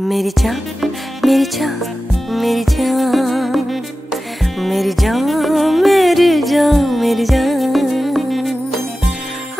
मेरी जान मेरी जान मेरी जान मेरी जान मेरी जान मेरी जान।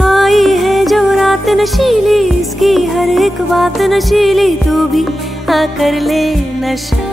आई है जो रात नशीली, इसकी हर एक बात नशीली, तू भी आकर ले नशा।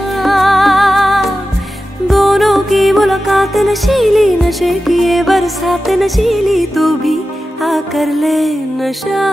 दोनों की मुलाकात नशीली, नशे की ये बरसात नशीली, तू भी आकर ले नशा।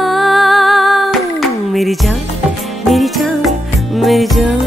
मेरी जान मेरी जान मेरी जान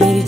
मेरी